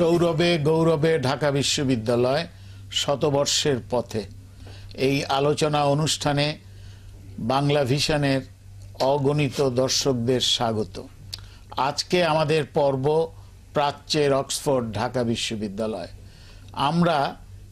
সৌরভে গৌরবে ঢাকা বিশ্ববিদ্যালয় শতবর্ষের পথে। এই আলোচনা অনুষ্ঠানে বাংলা ভিশনের অগণিত দর্শকদের স্বাগত। আজকে আমাদের পর্ব প্রাচ্যের অক্সফোর্ড ঢাকা বিশ্ববিদ্যালয়। আমরা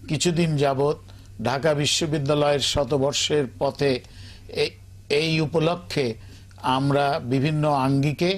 কিছুদিন যাবৎ ঢাকা বিশ্ববিদ্যালয়ের শতবর্ষের পথে এই উপলক্ষে আমরা বিভিন্ন আঙ্গিকে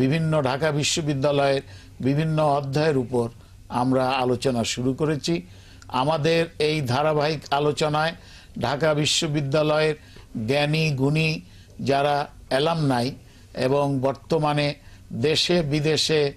বিভিন্ন ঢাকা বিশ্ববিদ্যালয়ের বিভিন্ন অধ্যায়ের উপর আমরা আলোচনা শুরু করেছি। আমাদের এই ধারাবাহিক আলোচনায় ঢাকা বিশ্ববিদ্যালয়ের জ্ঞানী, গুণী যারা অ্যালামনাই এবং বর্তমানে দেশে, বিদেশে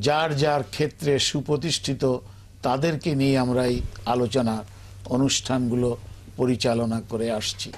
যার যার ক্ষেত্রে সুপ্রতিষ্ঠিত, তাদেরকে নিয়ে আমরা এই আলোচনার অনুষ্ঠানগুলো পরিচালনা করে আসছি।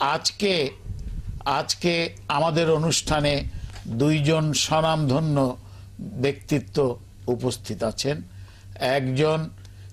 আজকে আজকে আমাদের অনুষ্ঠানে দুইজন স্বনামধন্য ব্যক্তিত্ব উপস্থিত আছেন। একজন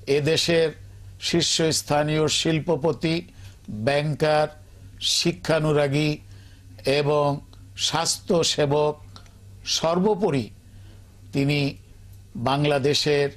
এদেশের শীর্ষস্থানীয় শিল্পপতি, ব্যাংকার, শিক্ষানুরাগী এবং স্বাস্থ্য সেবক সর্বোপরি তিনি বাংলাদেশের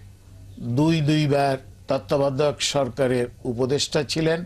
দুই দুইবার তত্ত্বাবধায়ক সরকারের উপদেষ্টা ছিলেন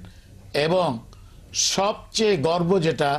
এবং সবচেয়ে গর্ব যেটা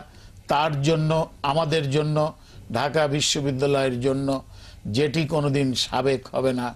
তার জন্য, আমাদের জন্য, ঢাকা বিশ্ববিদ্যালয়ের জন্য যেটি কোনোদিন সাবেক হবে না।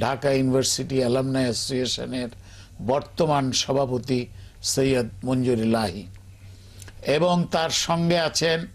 ঢাকা ইউনিভার্সিটি অ্যালামনাই অ্যাসোসিয়েশনের বর্তমান সভাপতি সৈয়দ মঞ্জুরিল্লাহি। এবং তার সঙ্গে আছেন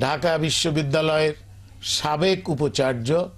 ঢাকা বিশ্ববিদ্যালয়ের সাবেক উপাচার্য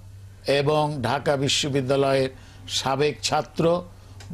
এবং ঢাকা বিশ্ববিদ্যালয়ের সাবেক ছাত্র,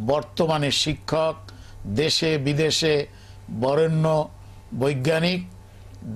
বর্তমানে শিক্ষক, দেশে বিদেশে বরেণ্য বৈজ্ঞানিক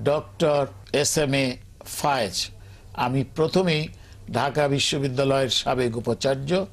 doctor S M A Fayez. আমি প্রথমেই ঢাকা বিশ্ববিদ্যালয়ের সাবেক উপাচার্য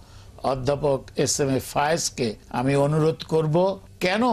অধ্যাপক এস এম এ ফায়েজকে আমি অনুরোধ করব, কেন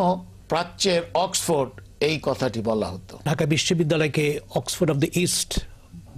প্রাচ্যের অক্সফোর্ড এই কথাটি বলা হতো? ঢাকা বিশ্ববিদ্যালয়কে অক্সফোর্ড অফ দ্য ইস্ট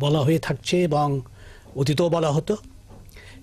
বলা হয়ে থাকছে এবং অতীতেও বলা হতো।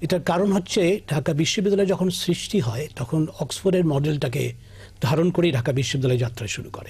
এটার কারণ হচ্ছে ঢাকা বিশ্ববিদ্যালয় যখন সৃষ্টি হয়, তখন অক্সফোর্ডের মডেলটাকে ধারণ করেই ঢাকা বিশ্ববিদ্যালয় যাত্রা শুরু করে।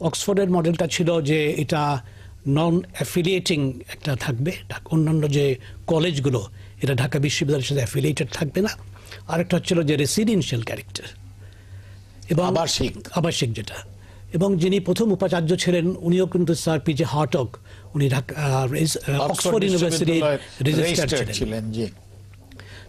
অক্সফোর্ডের মডেলটা ছিল যে এটা নন অ্যাফিলিয়েটিং একটা থাকবে। অন্যান্য যে কলেজগুলো এটা ঢাকা বিশ্ববিদ্যালয়ের সাথে অ্যাফিলিয়েটেড থাকবে না। আরেকটা হচ্ছিল যে রেসিডেন্সিয়াল ক্যারেক্টার এবং আবাসিক। আবাসিক যেটা। এবং যিনি প্রথম উপাচার্য ছিলেন উনিও কিন্তু স্যার পি জে হার্টক উনি অক্সফোর্ড ইউনিভার্সিটির রেজিস্ট্রার রেজিস্টার ছিলেন। ছিলেন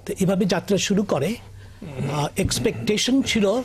তো এভাবে যাত্রা শুরু করে। এক্সপেকটেশন ছিল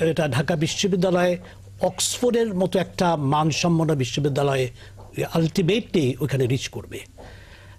এটা ঢাকা বিশ্ববিদ্যালয়ে অক্সফোর্ডের মতো একটা মানসম্পন্ন বিশ্ববিদ্যালয়ে আলটিমেটলি ওখানে রিচ করবে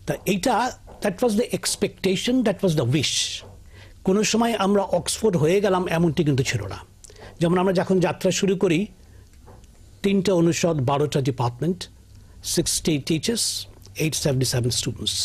তা এইটা that was the expectation that was the wish কোনো সময় আমরা অক্সফোর্ড হয়ে গেলাম এমনটি কিন্তু ছিল না। যেমন আমরা যখন যাত্রা শুরু করি, তিনটা অনুষদ, বারোটা department sixty teachers eight seventy seven students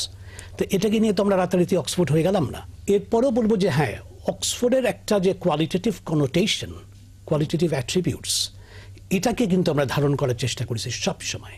তো এটাকে নিয়ে তো আমরা রাতারাতি অক্সফোর্ড হয়ে গেলাম না। এরপরেও বলব যে হ্যাঁ অক্সফোর্ডের একটা যে কোয়ালিটেটিভ কনোটেশন কোয়ালিটেটিভ অ্যাট্রিবিউটস এটাকে কিন্তু আমরা ধারণ করার চেষ্টা করেছি সব সময়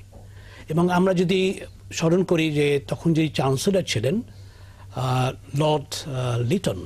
এবং আমরা যদি স্মরণ করি যে তখন যে চ্যান্সেলর ছিলেন Lord Lytton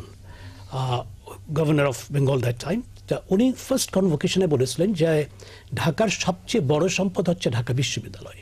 governor of Bengal that time তা উনি ফার্স্ট কনভোকেশনে বলেছিলেন যে ঢাকার সবচেয়ে বড় সম্পদ হচ্ছে ঢাকা বিশ্ববিদ্যালয়।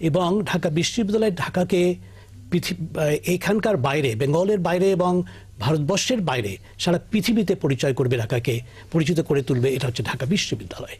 এবং ঢাকা বিশ্ববিদ্যালয় ঢাকাকে এখানকার বাইরে, বেঙ্গলের বাইরে এবং ভারতবর্ষের বাইরে সারা পৃথিবীতে পরিচয় করবে ঢাকাকে, পরিচিত করে তুলবে, এটা হচ্ছে ঢাকা বিশ্ববিদ্যালয়।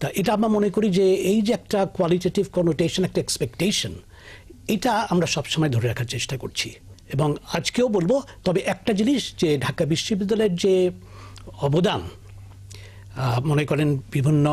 তা এটা আমরা মনে করি যে এই যে একটা কোয়ালিটেটিভ কনোটেশন একটা এক্সপেকটেশন এটা আমরা সবসময় ধরে রাখার চেষ্টা করছি। এবং আজকেও বলব, তবে একটা জিনিস যে ঢাকা বিশ্ববিদ্যালয়ের যে অবদান মনে করেন বিভিন্ন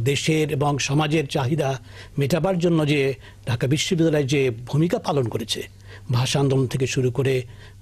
দেশের এবং সমাজের চাহিদা মেটাবার জন্য যে ঢাকা বিশ্ববিদ্যালয় যে ভূমিকা পালন করেছে, ভাষা আন্দোলন থেকে শুরু করে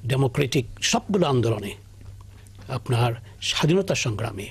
ডেমোক্রেটিক সবগুলো আন্দোলনে আপনার স্বাধীনতা সংগ্রামে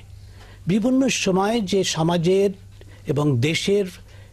বিভিন্ন সময় যে সমাজের এবং দেশের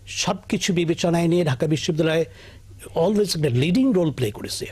সব কিছু বিবেচনায় নিয়ে ঢাকা বিশ্ববিদ্যালয় অলওয়েজ একটা লিডিং রোল প্লে করেছে।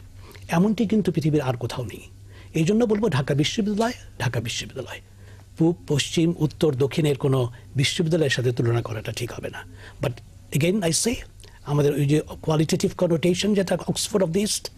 এমনটি কিন্তু পৃথিবীর আর কোথাও নেই। এই জন্য বলব ঢাকা বিশ্ববিদ্যালয় ঢাকা বিশ্ববিদ্যালয়। পূব, পশ্চিম, উত্তর, দক্ষিণের কোনো বিশ্ববিদ্যালয়ের সাথে তুলনা করাটা ঠিক হবে না। বাট এগেইন আই সে আমাদের ওই যে কোয়ালিটেটিভ কনোটেশন যেটা অক্সফোর্ড অফ দি ইস্ট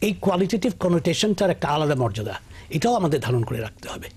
এই কোয়ালিটেটিভ কনোটেশনটার একটা আলাদা মর্যাদা। এটাও আমাদের ধারণ করে রাখতে হবে।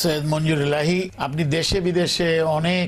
সৈয়দ মঞ্জুরুল্লাহি আপনি দেশে বিদেশে অনেক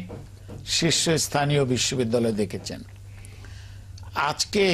শীর্ষস্থানীয় বিশ্ববিদ্যালয় দেখেছেন। আজকে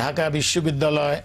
ঢাকা বিশ্ববিদ্যালয়,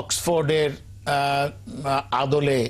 অক্সফোর্ডের আদলে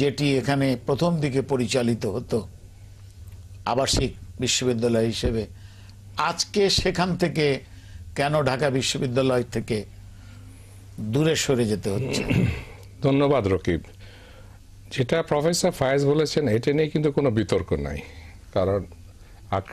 যেটি এখানে প্রথম দিকে পরিচালিত হতো, আবাসিক বিশ্ববিদ্যালয় হিসেবে, আজকে সেখান থেকে কেন ঢাকা বিশ্ববিদ্যালয় থেকে দূরে সরে যেতে হচ্ছে। ধন্যবাদ, রকিব। যেটা প্রফেসর ফায়েজ বলেছেন, এটা নিয়ে কিন্তু কোনো বিতর্ক নাই। কারণ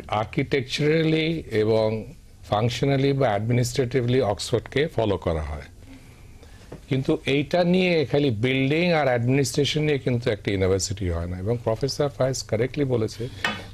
আর্কিটেকচারালি এবং ফাংশনালি বা অ্যাডমিনিস্ট্রেটিভলি অক্সফোর্ডকে ফলো করা হয়। কিন্তু এইটা নিয়ে খালি বিল্ডিং আর অ্যাডমিনিস্ট্রেশন নিয়ে কিন্তু একটা ইউনিভার্সিটি হয় না। এবং প্রফেসর ফায়েজ কারেক্টলি বলেছে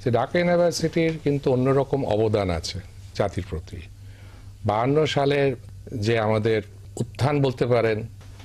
যে ঢাকা ইউনিভার্সিটির কিন্তু অন্যরকম অবদান আছে জাতির প্রতি। বাহান্ন সালের যে আমাদের উত্থান বলতে পারেন।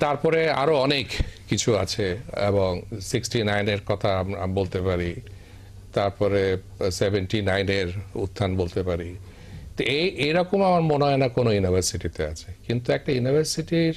তারপরে আরও অনেক কিছু আছে এবং সিক্সটি নাইনের কথা বলতে পারি। তারপরে সেভেন্টি নাইনের উত্থান বলতে পারি। তো এই এরকম আমার মনে হয় না কোনো ইউনিভার্সিটিতে আছে। কিন্তু একটা ইউনিভার্সিটির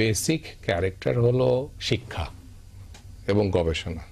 বেসিক ক্যারেক্টার হলো শিক্ষা এবং গবেষণা।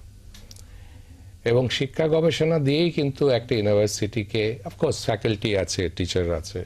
এবং শিক্ষা গবেষণা দিয়েই কিন্তু একটা ইউনিভার্সিটিকে অফকোর্স ফ্যাকাল্টি আছে টিচার আছে,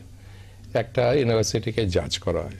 একটা ইউনিভার্সিটিকে জাজ করা হয়।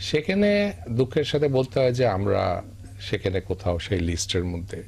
সেখানে দুঃখের সাথে বলতে হয় যে আমরা সেখানে কোথাও সেই লিস্টের মধ্যে।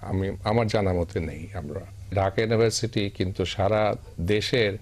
আমি, আমার জানা মতে নেই আমরা। ঢাকা ইউনিভার্সিটি কিন্তু সারা দেশের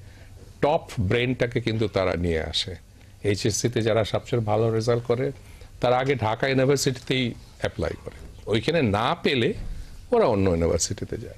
টপ ব্রেনটাকে কিন্তু তারা নিয়ে আসে। এইচএসসিতে যারা সবচেয়ে ভালো রেজাল্ট করে, তারা আগে ঢাকা ইউনিভার্সিটিতেই অ্যাপ্লাই করে। ওইখানে না পেলে ওরা অন্য ইউনিভার্সিটিতে যায়।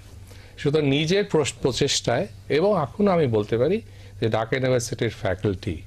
সুতরাং নিজের প্রচেষ্টায় এবং এখন আমি বলতে পারি যে ঢাকা ইউনিভার্সিটির ফ্যাকাল্টি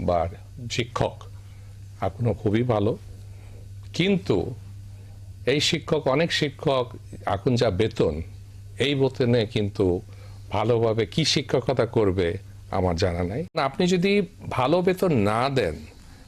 বা শিক্ষক। এখনও খুবই ভালো। কিন্তু এই শিক্ষক, অনেক শিক্ষক, এখন যা বেতন, এই বেতনে কিন্তু ভালোভাবে কি শিক্ষকতা করবে আমার জানা নাই। আপনি যদি ভালো বেতন না দেন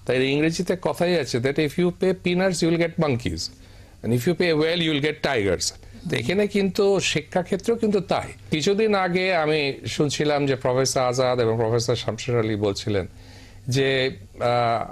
তাই ইংরেজিতে কথাই আছে that if you pay peanuts you'll get monkeys if you pay well you'll get tigers এখানে কিন্তু শিক্ষাক্ষেত্রেও কিন্তু তাই। কিছুদিন আগে আমি শুনছিলাম যে প্রফেসর আজাদ এবং প্রফেসর শামসুর আলী বলছিলেন যে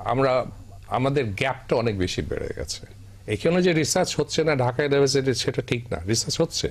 আমরা, আমাদের গ্যাপটা অনেক বেশি বেড়ে গেছে। এখানে যে রিসার্চ হচ্ছে না, ঢাকা ইউনিভার্সিটি সেটা ঠিক না রিসার্চ হচ্ছে।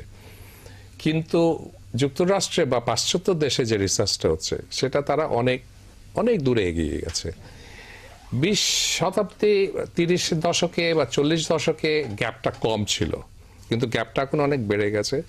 কিন্তু যুক্তরাষ্ট্রে বা পাশ্চাত্য দেশে যে রিসার্চটা হচ্ছে, সেটা তারা অনেক অনেক দূরে এগিয়ে গেছে। বিশ শতাব্দী, তিরিশ দশকে বা চল্লিশ দশকে গ্যাপটা কম ছিল। কিন্তু গ্যাপটা এখন অনেক বেড়ে গেছে।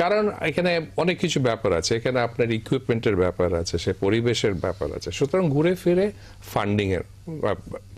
কারণ এখানে অনেক কিছু ব্যাপার আছে। এখানে আপনার ইকুইপমেন্টের ব্যাপার আছে, সে পরিবেশের ব্যাপার আছে। সুতরাং ঘুরে ফিরে ফান্ডিং এর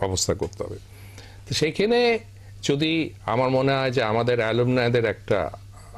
ব্যবস্থা করতে হবে। তো সেইখানে যদি আমার মনে হয় যে আমাদের অ্যালুমনাইদের একটা,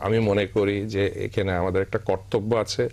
আমি মনে করি যে এখানে আমাদের একটা কর্তব্য আছে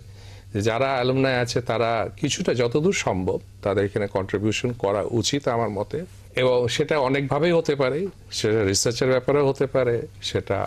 যে যারা অ্যালুমনাই আছে তারা কিছুটা যতদূর সম্ভব তাদের এখানে কন্ট্রিবিউশন করা উচিত আমার মতে। এবং সেটা অনেকভাবেই হতে পারে, সেটা রিসার্চের ব্যাপারেও হতে পারে, সেটা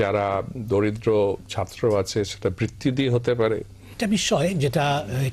যারা দরিদ্র ছাত্র আছে, সেটা বৃত্তি দিয়ে হতে পারে। একটা বিষয় যেটা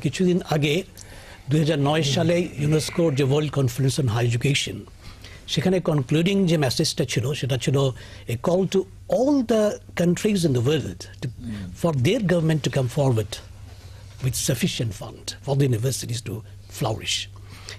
কিছুদিন আগে দুই হাজার নয় সালে ইউনেস্কোর যে world conference on high education সেখানে কনক্লুডিং যে মেসেজটা ছিল, সেটা ছিল a call to all the countries in the world for their government to come forward with sufficient fund for the universities to flourish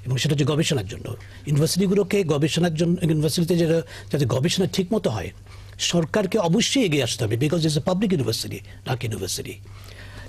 এবং সেটা হচ্ছে গবেষণার জন্য। ইউনিভার্সিটিগুলোকে গবেষণার জন্য ইউনিভার্সিটিতে যেটা, যাতে গবেষণা ঠিক মতো হয় সরকারকে অবশ্যই এগিয়ে আসতে হবে because it's a public university Dhaka university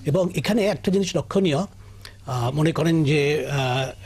এবং এখানে একটা জিনিস লক্ষণীয় মনে করেন যে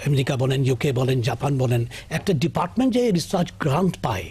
আমেরিকা বলেন ইউকে বলেন জাপান বলেন একটা ডিপার্টমেন্ট যে রিসার্চ গ্রান্ট পায়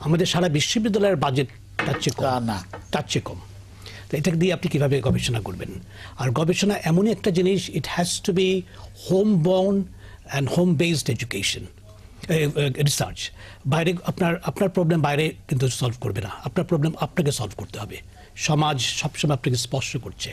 আমাদের সারা বিশ্ববিদ্যালয়ের বাজেট তার চেয়ে কম। না। তার চেয়ে কম। তো এটা দিয়ে আপনি কীভাবে গবেষণা করবেন? আর গবেষণা এমনই একটা জিনিস it has to be home born and home based education research বাইরে আপনার আপনার প্রবলেম বাইরে কিন্তু সলভ করবে না। আপনার প্রবলেম আপনাকে সলভ করতে হবে। সমাজ সবসময় আপনাকে স্পর্শ করছে।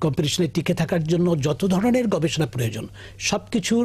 কম্পিটিশনে টিকে থাকার জন্য যত ধরনের গবেষণা প্রয়োজন সব কিছুর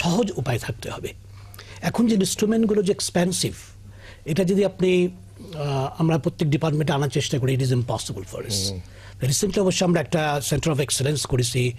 সহজ উপায় থাকতে হবে। এখন যে ইনস্ট্রুমেন্টগুলো যে এক্সপেন্সিভ এটা যদি আপনি আমরা প্রত্যেক ডিপার্টমেন্টে আনার চেষ্টা করি it is impossible for us recently অবশ্য আমরা একটা সেন্টার অফ এক্সেলেন্স করেছি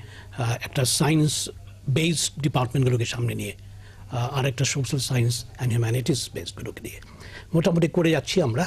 একটা সায়েন্স বেসড ডিপার্টমেন্টগুলোকে সামনে নিয়ে। আহ, আর একটা সোশ্যাল সায়েন্স অ্যান্ড হিউম্যানিটিস বেসডগুলোকে নিয়ে মোটামুটি করে যাচ্ছি আমরা।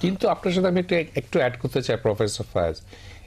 কিন্তু আপনার সাথে আমি একটু একটু অ্যাড করতে চাই প্রফেসর ফায়াজ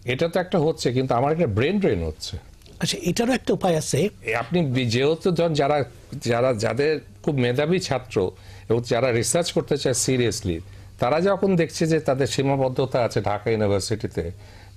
এটা তো একটা হচ্ছে কিন্তু আমার একটা ব্রেন ড্রেন হচ্ছে। আচ্ছা এটারও একটা উপায় আছে। আপনি যেহেতু ধর যারা যারা যাদের খুব মেধাবী ছাত্র এবং যারা রিসার্চ করতে চায় সিরিয়াসলি তারা যখন দেখছে যে তাদের সীমাবদ্ধতা আছে ঢাকা ইউনিভার্সিটিতে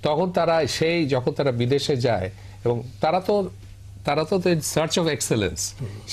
তখন তারা সেই যখন তারা বিদেশে যায় এবং তারা তো তারা তো সার্চ অফ এক্সেলেন্স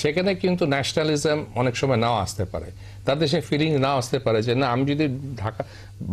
সেখানে কিন্তু ন্যাশনালিজম অনেক সময় নাও আসতে পারে। তাদের সেই ফিলিং নাও আসতে পারে যে না আমি যদি ঢাকা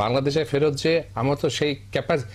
বাংলাদেশে ফেরত যে আমার তো সেই ক্যাপাসি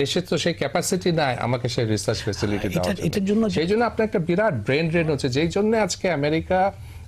দেশের তো সেই ক্যাপাসিটি নাই আমাকে সেই রিসার্চ ফেসিলিটি দেওয়ার জন্য। সেই জন্য আপনার একটা বিরাট ব্রেন ড্রেন হচ্ছে। যেই জন্য আজকে America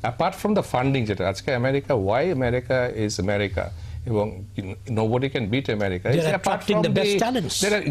apart from the funding যেটা আজকে America why America is America এবং nobody can beat America.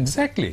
Exactly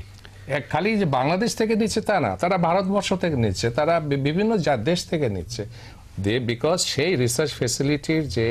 খালি যে বাংলাদেশ থেকে নিচ্ছে তা না তারা ভারতবর্ষ থেকে নিচ্ছে তারা বিভিন্ন যা- দেশ থেকে নিচ্ছে। দে বিকজ সেই রিসার্চ ফেসিলিটির যে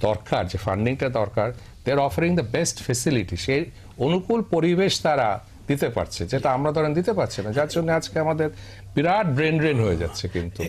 দরকার যে ফান্ডিংটা দরকার they are offering the best facility সেই অনুকূল পরিবেশ তারা দিতে পারছে যেটা আমরা ধরেন দিতে পারছি না। যার জন্য আজকে আমাদের বিরাট ব্রেন ড্রেন হয়ে যাচ্ছে কিন্তু।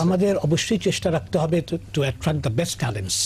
আমাদের অবশ্যই চেষ্টা রাখতে হবে to attract the best talents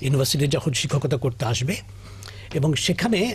university যখন শিক্ষকতা করতে আসবে এবং সেখানে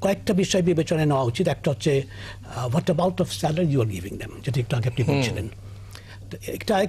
কয়েকটা বিষয় বিবেচনায় নেওয়া উচিত। একটা হচ্ছে what about of salary you are giving them যেটা একটু আগে আপনি বলছিলেন।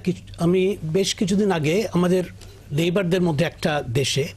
কিছু- আমি বেশ কিছুদিন আগে আমাদের লেবারদের মধ্যে একটা দেশে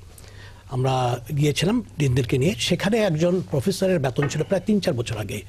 আমরা গিয়েছিলাম দিনদেরকে নিয়ে। সেখানে একজন প্রফেসরের বেতন ছিল প্রায় তিন চার বছর আগে।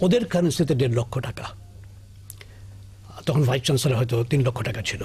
ওদের কারেন্সিতে দেড় লক্ষ টাকা। তখন ভাইস চ্যান্সেলর হয়তো তিন লক্ষ টাকা ছিল।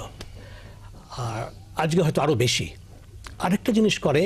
আর আজকে হয়তো আরও বেশি। আরেকটা জিনিস করে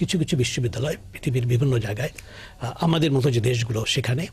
কিছু কিছু বিশ্ববিদ্যালয়, পৃথিবীর বিভিন্ন জায়গায় আমাদের মতো যে দেশগুলো সেখানে,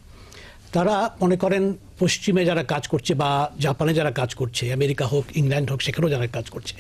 তারা মনে করেন পশ্চিমে যারা কাজ করছে বা জাপানে যারা কাজ করছে, আমেরিকা হোক, ইংল্যান্ড হোক, সেখানেও যারা কাজ করছে,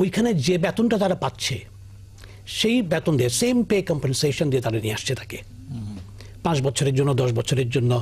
ওইখানে যে বেতনটা তারা পাচ্ছে, সেই বেতন দিয়ে সেম পে কম্পেনসেশন দিয়ে তারা নিয়ে আসছে থাকে পাঁচ বছরের জন্য, দশ বছরের জন্য,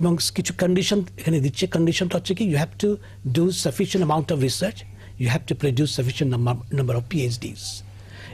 এবং কিছু কন্ডিশন এখানে দিচ্ছে। কন্ডিশনটা হচ্ছে কি you have to do sufficient amount of research you have to produce sufficient number number of PhDs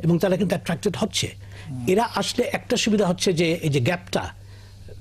এবং তারা কিন্তু অ্যাট্রাক্টেড হচ্ছে। এরা আসলে একটা সুবিধা হচ্ছে যে এই যে গ্যাপটা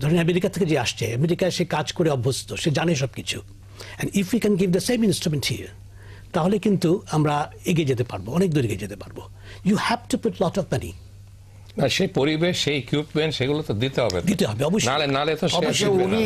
ধরেন আমেরিকা থেকে যে আসছে আমেরিকায় সে কাজ করে অভ্যস্ত সে জানে সব কিছু and if you can give the same instrument here তাহলে কিন্তু আমরা এগিয়ে যেতে পারব অনেক দূর এগিয়ে যেতে পারব। You have to put lot of money না, সেই পরিবেশ সেই ইকুইপমেন্ট সেগুলো তো দিতে হবে। দিতে হবে, অবশ্যই। নালে নালে তো। উনি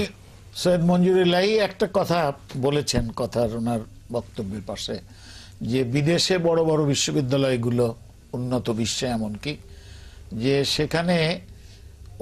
সৈয়দ মঞ্জুরুল্লাহ একটা কথা বলেছেন কথার ওনার বক্তব্যের পাশে যে বিদেশে বড় বড় বিশ্ববিদ্যালয়গুলো উন্নত বিশ্বে এমনকি, যে সেখানে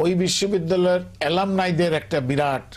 ওই বিশ্ববিদ্যালয়ের অ্যালামনাইদের একটা বিরাট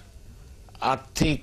আর্থিক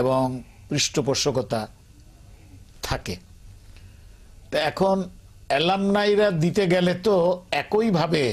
এবং পৃষ্ঠপোষকতা থাকে। তো এখন অ্যালামনাইরা দিতে গেলে তো একইভাবে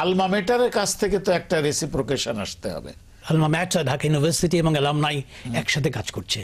আলমামেটারের কাছ থেকে তো একটা রেসিপ্রোকেশন আসতে হবে। আলমা ম্যাটার ঢাকা ইউনিভার্সিটি এবং অ্যালামনাই একসাথে কাজ করছে।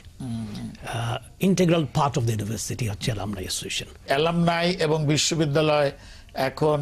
Integral part of the university হচ্ছে অ্যালামনাই অ্যাসোসিয়েশন অ্যালামনাই এবং বিশ্ববিদ্যালয় এখন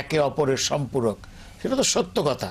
একে অপরের সম্পূরক। সেটা তো সত্য কথা।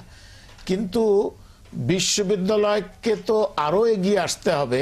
কিন্তু বিশ্ববিদ্যালয়কে তো আরও এগিয়ে আসতে হবে।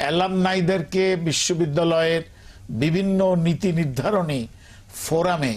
অ্যালামনাইদেরকে বিশ্ববিদ্যালয়ের বিভিন্ন নীতি নির্ধারণী ফোরামে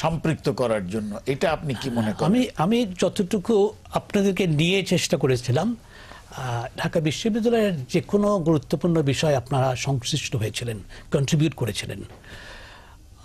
সম্পৃক্ত করার জন্য। এটা আপনি কি মনে করেন? আমি আমি যতটুকু আপনাদেরকে নিয়ে চেষ্টা করেছিলাম ঢাকা বিশ্ববিদ্যালয়ের যে কোনো গুরুত্বপূর্ণ বিষয় আপনারা সংশ্লিষ্ট হয়েছিলেন কন্ট্রিবিউট করেছিলেন।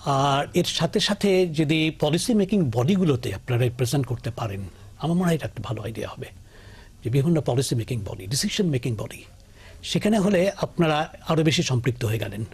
আর এর সাথে সাথে যদি পলিসি মেকিং বডিগুলোতে আপনারা রিপ্রেজেন্ট করতে পারেন, আমার মনে হয় এটা একটা ভালো আইডিয়া হবে, যে বিভিন্ন policy making body decision making body সেখানে হলে আপনারা আরও বেশি সম্পৃক্ত হয়ে গেলেন।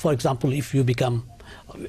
For example if you become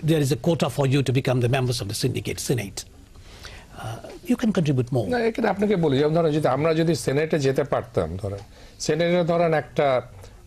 there is a quota for you to become the members of the syndicate senate you can contribute more না, এখানে আপনাকে বলি, যেমন ধরেন যদি আমরা যদি সেনেটে যেতে পারতাম, ধরেন। সেনেটে ধরেন একটা,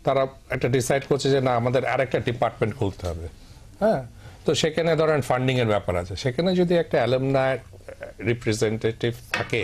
তারা একটা ডিসাইড করছে যে না, আমাদের আরেকটা ডিপার্টমেন্ট খুলতে হবে। হ্যাঁ? তো সেখানে ধরেন ফান্ডিং এর ব্যাপার আছে। সেখানে যদি একটা অ্যালুমনাই রিপ্রেজেন্টেটিভ থাকে,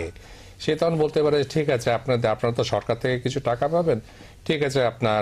সে তখন বলতে পারে, ঠিক আছে, আপনাদের, আপনারা তো সরকার থেকে কিছু টাকা পাবেন। ঠিক আছে, আপনার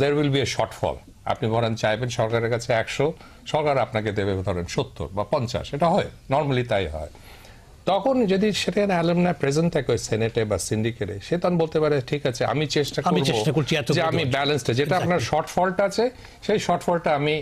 there will be a shortfall আপনি ধরেন চাইবেন সরকারের কাছে একশো সরকার আপনাকে দেবে ধরেন সত্তর বা পঞ্চাশ এটা হয় নর্মালি তাই হয়। তখন যদি সেখানে অ্যালুমনাই প্রেজেন্ট থাকে সেনেটে বা সিন্ডিকেটে সে তখন বলতে পারে ঠিক আছে আমি চেষ্টা আমি চেষ্টা করছি যে আমি। ব্যালেন্সটা যেটা আপনার শর্টফলটা আছে সেই শর্টফলটা আমি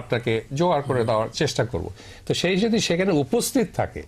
আপনাকে জোগাড় করে দেওয়ার চেষ্টা করব। তো সেই যদি সেখানে উপস্থিত থাকে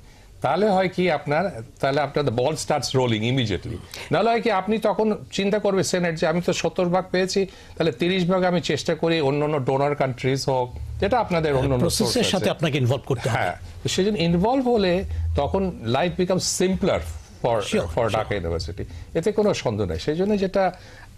তাহলে হয় কি আপনার তাহলে আপনার বল স্টার্টস রোলিং ইমিডিয়েটলি নাহলে হয় কি আপনি তখন চিন্তা করবে সেনেট যে আমি তো সত্তর ভাগ পেয়েছি তাহলে তিরিশ ভাগ আমি চেষ্টা করি অন্য অন্য ডোনার কান্ট্রিজ হোক যেটা আপনাদের অন্য প্রসেসের সাথে আপনাকে ইনভলভ করতে হবে। হ্যাঁ তো সেই জন্য ইনভলভ হলে তখন life become simpler for for Dhaka university এতে কোনো সন্দেহ নেই। সেই জন্য যেটা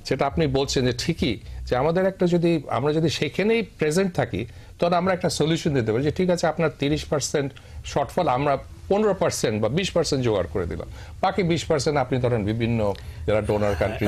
যেটা আপনি বলছেন যে ঠিকই যে আমাদের একটা যদি আমরা যদি সেখানেই প্রেজেন্ট থাকি তখন আমরা একটা সলিউশন দিতে পারি যে ঠিক আছে আপনার তিরিশ পার্সেন্ট শর্টফল আমরা পনেরো পার্সেন্ট বা বিশ পার্সেন্ট জোগাড় করে দিলাম। বাকি বিশ পার্সেন্ট আপনি ধরেন বিভিন্ন যারা ডোনার কান্ট্রি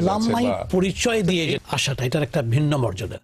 পরিচয় দিয়ে আসাটা এটার একটা ভিন্ন মর্যাদা।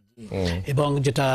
এবং যেটা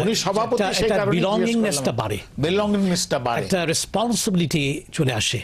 উনি সভাপতি সেই কারণে বাড়ে। বিলঙ্গিংনেসটা বাড়ে। একটা রেসপন্সিবিলিটি চলে আসে।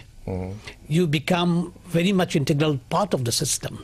You become very much integral part of the system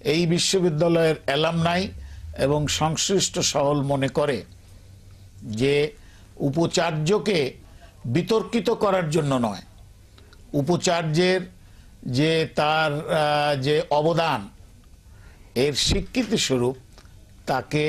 এই বিশ্ববিদ্যালয়ের অ্যালামনাই এবং সংশ্লিষ্ট সহল মনে করে যে উপাচার্যকে বিতর্কিত করার জন্য নয়। উপাচার্যের যে তার যে অবদান এর স্বীকৃতি স্বরূপ তাকে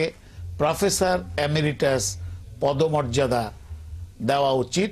প্রফেসর এমিরিটাস পদমর্যাদা দেওয়া উচিত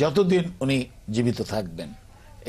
যতদিন উনি জীবিত থাকবেন।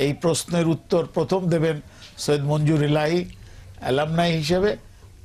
এই প্রশ্নের উত্তর প্রথম দেবেন সৈয়দ মঞ্জুর ইলাহি, অ্যালামনাই হিসেবে,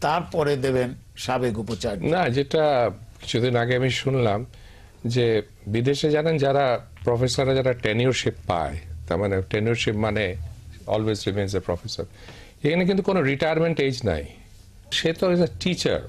তারপরে দেবেন সাবেক উপাচার্য। না, যেটা কিছুদিন আগে আমি শুনলাম যে বিদেশে জানেন যারা প্রফেসররা যারা টেনিওরশিপ পায়, তার মানে টেনিওরশিপ মানে অলওয়েজ রিমেন্স এ প্রফেসর এখানে কিন্তু কোনো রিটায়ারমেন্ট এজ নাই। সে তো এজ এ টিচার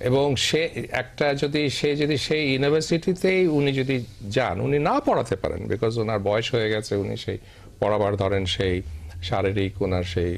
এবং সে একটা যদি সে যদি সেই ইউনিভার্সিটিতেই উনি যদি যান উনি না পড়াতে পারেন বিকজ ওনার বয়স হয়ে গেছে উনি সেই পড়াবার ধরেন সেই শারীরিক ওনার সেই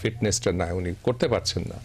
ফিটনেসটা নাই উনি করতে পারছেন না।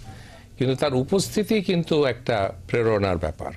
কিন্তু তার উপস্থিতি কিন্তু একটা প্রেরণার ব্যাপার।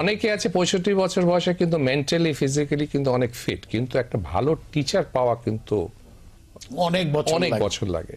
অনেকে আছে পঁয়ষট্টি বছর বয়সে কিন্তু মেন্টালি ফিজিক্যালি কিন্তু অনেক ফিট কিন্তু একটা ভালো টিচার পাওয়া কিন্তু অনেক বছর অনেক বছর লাগে।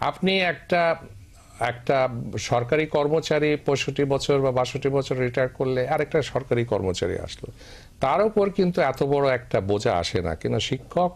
আপনি একটা একটা সরকারি কর্মচারী পঁয়ষট্টি বছর বা বাষট্টি বছর রিটায়ার করলে আরেকটা সরকারি কর্মচারী আসলো। তার উপর কিন্তু এত বড় একটা বোঝা আসে না। কিন্তু শিক্ষক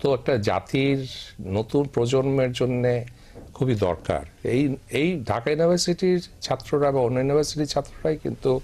তো একটা জাতির নতুন প্রজন্মের জন্য খুবই দরকার। এই এই ঢাকা ইউনিভার্সিটির ছাত্ররা বা অন্য ইউনিভার্সিটির ছাত্ররাই কিন্তু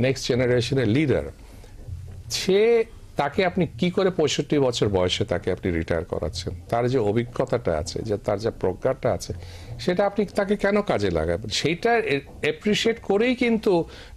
নেক্সট জেনারেশনের লিডার সে তাকে আপনি কি করে পঁয়ষট্টি বছর বয়সে তাকে আপনি রিটায়ার করাচ্ছেন? তার যে অভিজ্ঞতাটা আছে যে তার যে প্রজ্ঞাটা আছে সেটা আপনি তাকে কেন কাজে লাগাবেন? সেইটা এপ্রিসিয়েট করেই কিন্তু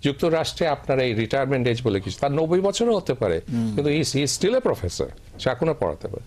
যুক্তরাষ্ট্রে আপনার এই রিটায়ারমেন্ট এজ বলে কিছু তার নব্বই বছরও হতে পারে কিন্তু ই স্টিল এ প্রফেসর সে এখনও পড়াতে পারে।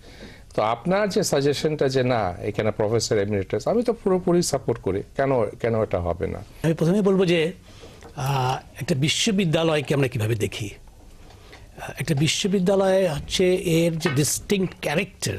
তো আপনার যে সাজেশনটা যে না এখানে প্রফেসর এমিরেটাস আমি তো পুরোপুরি সাপোর্ট করি কেন কেন এটা হবে না? আমি প্রথমে বলব যে একটা বিশ্ববিদ্যালয়কে আমরা কীভাবে দেখি? একটা বিশ্ববিদ্যালয় হচ্ছে এর যে ডিস্টিংক্ট ক্যারেক্টার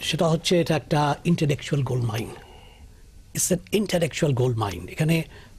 সেটা হচ্ছে এটা একটা intellectual gold mine it's an intellectual gold mine এখানে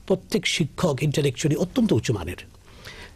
প্রত্যেক শিক্ষক ইন্টালেকচুয়ালি অত্যন্ত উঁচু মানের।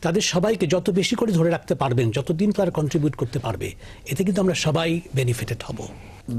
তাদের সবাইকে যত বেশি করে ধরে রাখতে পারবেন, যতদিন তারা কন্ট্রিবিউট করতে পারবে, এতে কিন্তু আমরা সবাই বেনিফিটেড হব।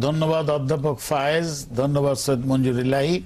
ধন্যবাদ অধ্যাপক ফায়েজ, ধন্যবাদ সৈয়দ মঞ্জুর ইলাহি।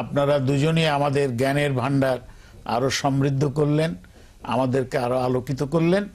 আপনারা দুজনই আমাদের জ্ঞানের ভান্ডার আরও সমৃদ্ধ করলেন। আমাদেরকে আরও আলোকিত করলেন।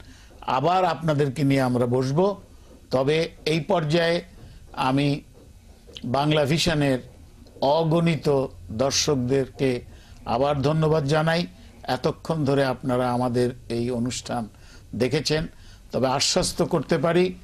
আবার আপনাদেরকে নিয়ে আমরা বসবো। তবে এই পর্যায়ে আমি বাংলা ভিশনের অগণিত দর্শকদেরকে আবার ধন্যবাদ জানাই। এতক্ষণ ধরে আপনারা আমাদের এই অনুষ্ঠান দেখেছেন। তবে আশ্বস্ত করতে পারি,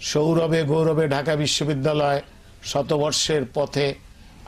সৌরভে গৌরবে ঢাকা বিশ্ববিদ্যালয় শতবর্ষের পথে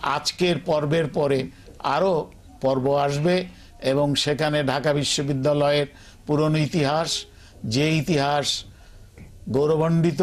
আজকের পর্বের পরে আরও পর্ব আসবে। এবং সেখানে ঢাকা বিশ্ববিদ্যালয়ের পুরনো ইতিহাস, যে ইতিহাস গৌরবণ্ডিত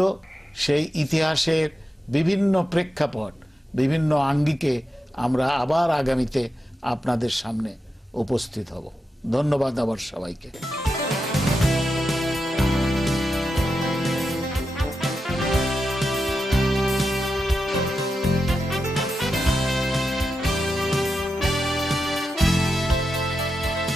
সেই ইতিহাসের বিভিন্ন প্রেক্ষাপট, বিভিন্ন আঙ্গিকে আমরা আবার আগামীতে আপনাদের সামনে উপস্থিত হব। ধন্যবাদ আবার সবাইকে।